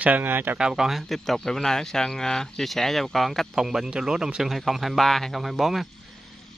Sơn à, chào các bà con ha. Tiếp tục thì bữa nay Đức Sơn à, chia sẻ cho bà con cách phòng bệnh cho lúa đông xuân 2023 2024 ha.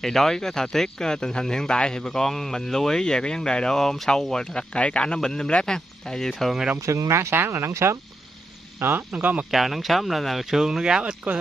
Thì đối với cái thời tiết à, tình hình hiện tại thì bà con mình lưu ý về cái vấn đề độ ôm sâu và đặc kể cả nó bệnh lâm lép ha. Tại vì thường thì đông xuân nắng sáng là nắng sớm. Đó, nó có mặt trời nắng sớm nên là xương nó gáo ít có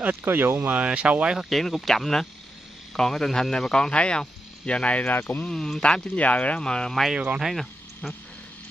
ít có vụ mà sâu ấy phát triển nó cũng chậm nữa. Còn cái tình hình này bà con thấy không? Giờ này là cũng 8 9 giờ rồi đó mà may bà con thấy nè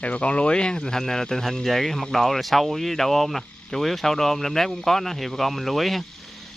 thì bà con lưu ý, tình hình này là tình hình về cái mật độ là sâu với đậu ôm nè. Chủ yếu sâu đậu ôm lâm đép cũng có nữa, thì bà con mình lưu ý ha.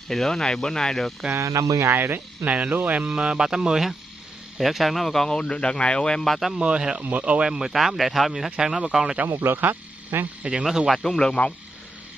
Thì lúa này, bữa nay được à, 50 ngày rồi đấy. Này là lúa em 380 ha. Thì thất sơn nói bà con đợt này OM 380 hay OM 18 đại thơm thì thất sơn nói bà con là chỗ một lượt hết. Thì chừng nó thu hoạch cũng một lượt một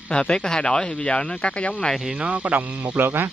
thời tiết có thay đổi thì bây giờ nó cắt cái giống này thì nó có đồng một lượt á.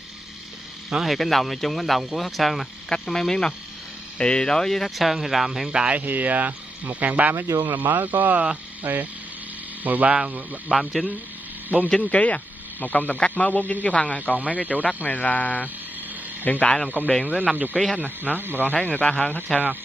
Nó thì cánh đồng này chung cánh đồng của thất sơn nè, cách cái mấy miếng đâu. Thì đối với thất sơn thì làm hiện tại thì à, à, một ngàn ba mét vuông là mới có 13 39 49 kg à. Một công tầm cắt mới 49 kg phân à. còn mấy cái chủ đất này là hiện tại là một công điện tới 50 kg hết nè. Nó mà còn thấy người ta hơn hết sơn không?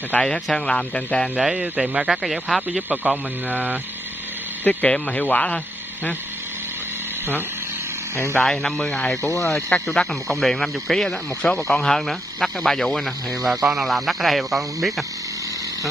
Thì tại hết sơn làm tràn tràn để tìm ra các cái giải pháp để giúp bà con mình uh, tiết kiệm mà hiệu quả thôi. Đó. hiện tại 50 ngày của ờ, các chủ đất là một công điện 50 kg đó một số bà con hơn nữa. Đất cái ba vụ này nè. Thì bà con nào làm đất ở đây bà con biết nè. Đó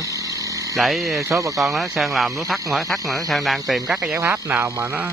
để số bà con nó sơn làm nó thắt mà thắt mà nó sơn đang tìm các cái giải pháp nào mà nó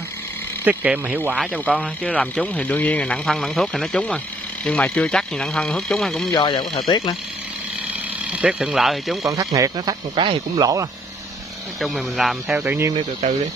tiết kiệm mà hiệu quả cho bà con chứ làm chúng thì đương nhiên là nặng phân nặng thuốc thì nó trúng mà. Nhưng mà chưa chắc thì nặng phân thuốc trúng hay cũng do vào cái thời tiết nữa. Tiết thuận lợi thì chúng còn thắt nghiệt, nó thắt một cái thì cũng lỗ rồi. Nói chung mình làm theo tự nhiên đi, từ từ đi.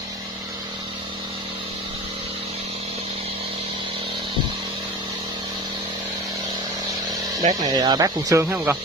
Bác này à, bác bát xương thấy không con?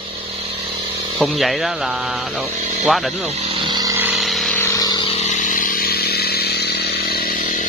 Phun vậy đó là quá đỉnh luôn.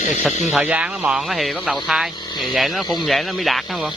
Thì xịt thời gian nó mòn thì bắt đầu thay. Thì vậy nó phun vậy nó mới đạt đúng không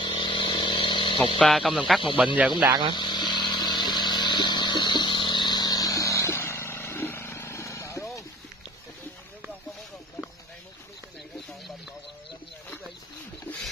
một à, công làm cắt một bình giờ cũng đạt nữa.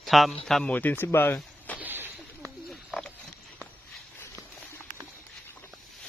thơm thơm mùi tin shipper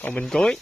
còn bình cuối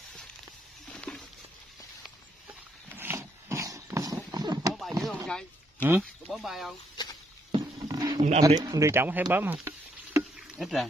Ừ? Bấm bay không? Ông, ông đi ông đi chổng thấy bấm không? Ít rồi.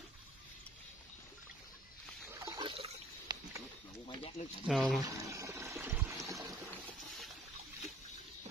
Ờ.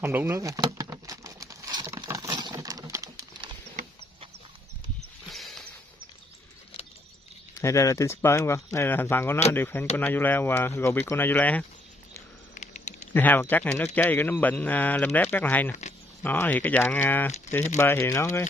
Không đủ nước à. Đây, đây là tin shipper không? Con đây là thành phần của nó điều khiển conazula và gobiconazula hai vật chất này nước chế thì cái nấm bệnh à, uh, lâm đép rất là hay nè. Nó thì cái dạng uh, tin shipper thì nó cái,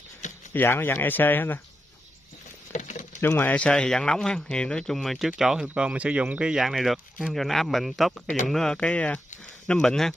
cái dạng nó dạng EC hết nè. Đúng rồi EC thì dạng nóng ha. Thì nói chung là trước chỗ thì con mình sử dụng cái dạng này được. Cho nó áp bệnh tốt cái dụng nó cái uh, nấm bệnh ha.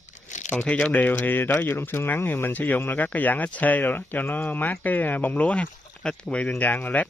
Còn khi chỗ điều thì đối với đông xương nắng thì mình sử dụng là các cái dạng SC rồi đó cho nó mát cái bông lúa ha. Ít bị tình trạng là lép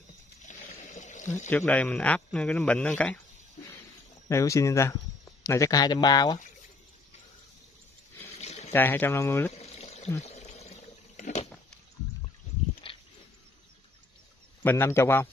trước đây mình áp cái nó bệnh nó cái. Đây của xin ta này chắc hai trăm ba quá. Chai 250 lít. Bình năm chục không?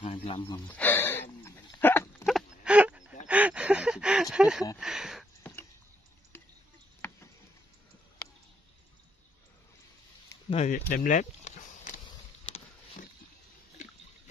25 không? Đây, đem lép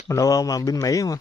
còn đâu mà bên Mỹ mà.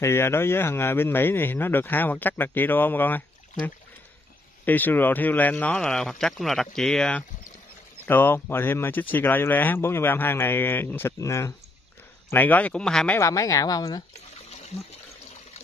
Thì à, đối với thằng à, bên Mỹ này nó được hai hoạt chất đặc trị đâu mà con ơi Isurothiulen nó là hoạt chất cũng là đặc trị à, đồ. Và thêm à, chích ciclagula bốn trăm gram này xịt này gói cũng hai mấy ba mấy ngàn phải không nữa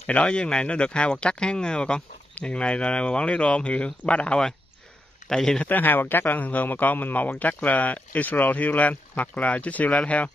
thì đối với này nó được hai hoạt chất hán bà con. Thì này là quản lý rô thì bá đạo rồi tại vì nó tới hai vật chất là thường thường mà con mình một vật chất là israel thiolean hoặc là chích siêu lên theo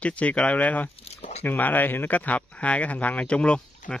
chithiulen thôi. Nhưng mà ở đây thì nó kết hợp hai cái thành phần này chung luôn. Nè.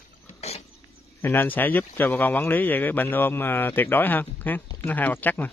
Thì nên sẽ giúp cho bà con quản lý về cái bệnh ôm à, tuyệt đối hơn, ha. Nó hai vật chất mà.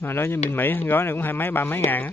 Mà đối với bên mỹ, gói này cũng hai mấy, ba mấy ngàn á.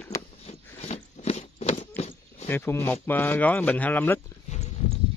Thì phun một à, gói bình 25 lít.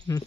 Ừ.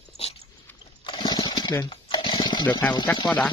Lên. Được hai vật chất quá đã.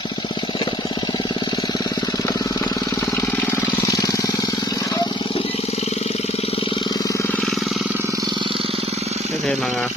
Tiếp theo bằng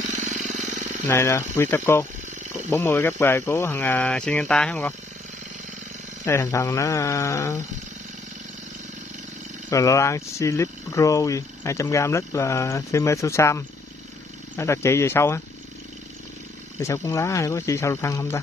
này là Vitaco 40 gấp bề của thằng à, Syngenta thấy không con? Đây thành phần nó rồi Silip Silipro 200g lít là Thimerosam nó đặc trị về sâu á. Về sâu cuốn lá hay có chị sâu lục thăng không ta?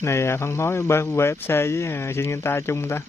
Này à, phân phối BFC với à, Syngenta chung ta.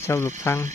Sâu lục thăng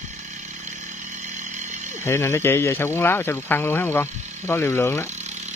hiện này nó chạy về sau cuốn lá, sau lục thăng luôn hết không con có liều lượng đó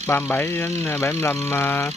37 đến à, 75 à,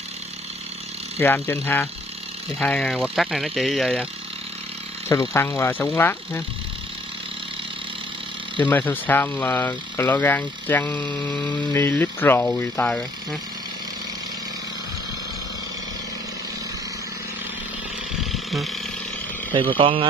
gram trên ha thì hai hoạt cắt này nó chạy về à, sau lục thăng và sau cuốn lá, ha. Dimethylsam và clogan chăn ni lít rồi tài rồi, ha. Ừ. thì bà con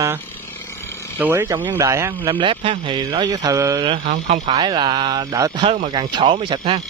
lưu ý trong vấn đề ha lem lép ha thì nói với thừa không không phải là đỡ thớ mà càng chỗ mới xịt ha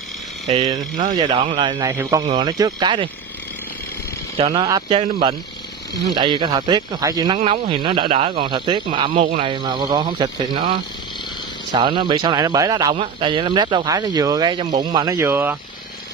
thì nó giai đoạn là này thì con ngừa nó trước cái đi, cho nó áp chế nấm bệnh. Tại vì cái thời tiết có phải chịu nắng nóng thì nó đỡ đỡ, còn thời tiết mà âm u này mà bà con không xịt thì nó sợ nó bị sau này nó bể lá đồng á. Tại vì lem lép đâu phải nó vừa gây trong bụng mà nó vừa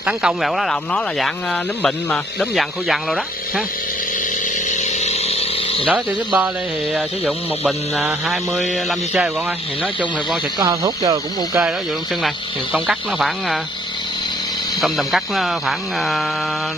tấn công vào lá đồng, nó là dạng à, nấm bệnh mà đấm dằn khu dằn rồi đó, ha thì đó thì ba đây thì à, sử dụng một bình à, 25 cc con ơi. Thì nói chung thì con xịt có hơi thuốc cho cũng ok đó vụ đông xuân này. Thì công cắt nó khoảng à, công tầm cắt nó khoảng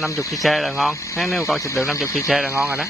50 cc là ngon. Thế nếu con xịt được 50 cc là ngon rồi đó.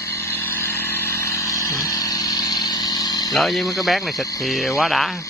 Đối với mấy cái bét này xịt thì quá đã.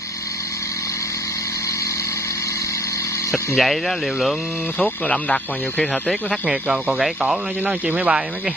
Xịt vậy đó, liều lượng thuốc đậm đặc mà nhiều khi thời tiết nó khắc nghiệt rồi, còn gãy cổ nó chứ nói chi máy bay mấy cái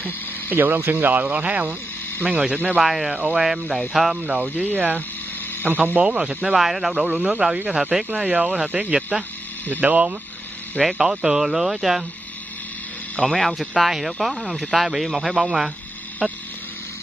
cái vụ đông xuân rồi con thấy không? Mấy người xịt máy bay OM đầy thơm đồ với uh, 504 rồi xịt máy bay đó đâu đủ lượng nước đâu với cái thời tiết nó vô cái thời tiết dịch á dịch độ ôn á. Gãy cổ từa lứa hết trơn. Còn mấy ông xịt tay thì đâu có ông xịt tay bị một hai bông mà ít.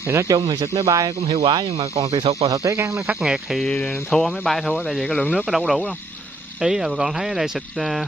Thì nói chung thì xịt máy bay cũng hiệu quả nhưng mà còn tùy thuộc vào thời tiết á nó khắc nghiệt thì thua máy bay thua tại vì cái lượng nước nó đâu có đủ đâu. Ý là còn thấy ở đây xịt uh,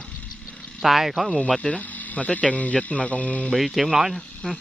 tay khói mù mịt vậy đó mà tới chừng dịch mà còn bị chịu nói nữa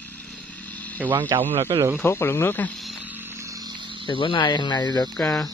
thì quan trọng là cái lượng thuốc và lượng nước á. Thì bữa nay thằng này được ờ, uh,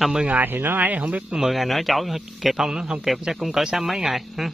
50 ngày thì nó ấy không biết 10 ngày nữa chỗ kịp không nó không kịp chắc cũng cỡ sáu mấy ngày ha.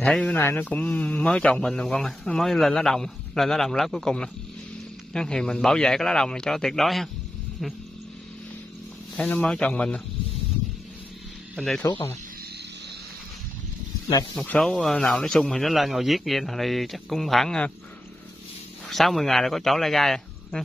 thấy bữa nay nó cũng mới tròn mình rồi con này. nó mới lên lá đồng lên lá đồng lá cuối cùng nè. Thì mình bảo vệ cái lá đồng này cho tuyệt đối ha. Thấy nó mới tròn mình nè. Bên đây thuốc không à? đây một số ờ, nào nó sung thì nó lên ngồi viết vậy thì chắc cũng khoảng ờ, 60 ngày là có chỗ lai gai à. ừ.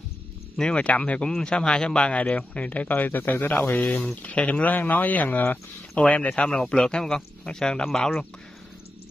nếu mà chậm thì cũng sớm hai sớm ba ngày đều. Thì để coi từ từ tới đâu thì mình sẽ thêm nó nói với thằng ờ, OM để thăm là một lượt hết không con? Nó sơn đảm bảo luôn.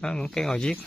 Đó cái ngồi giết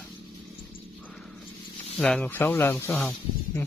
lên một số lên một số hồng, ừ.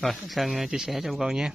rồi sơn ờ, chia sẻ cho con nha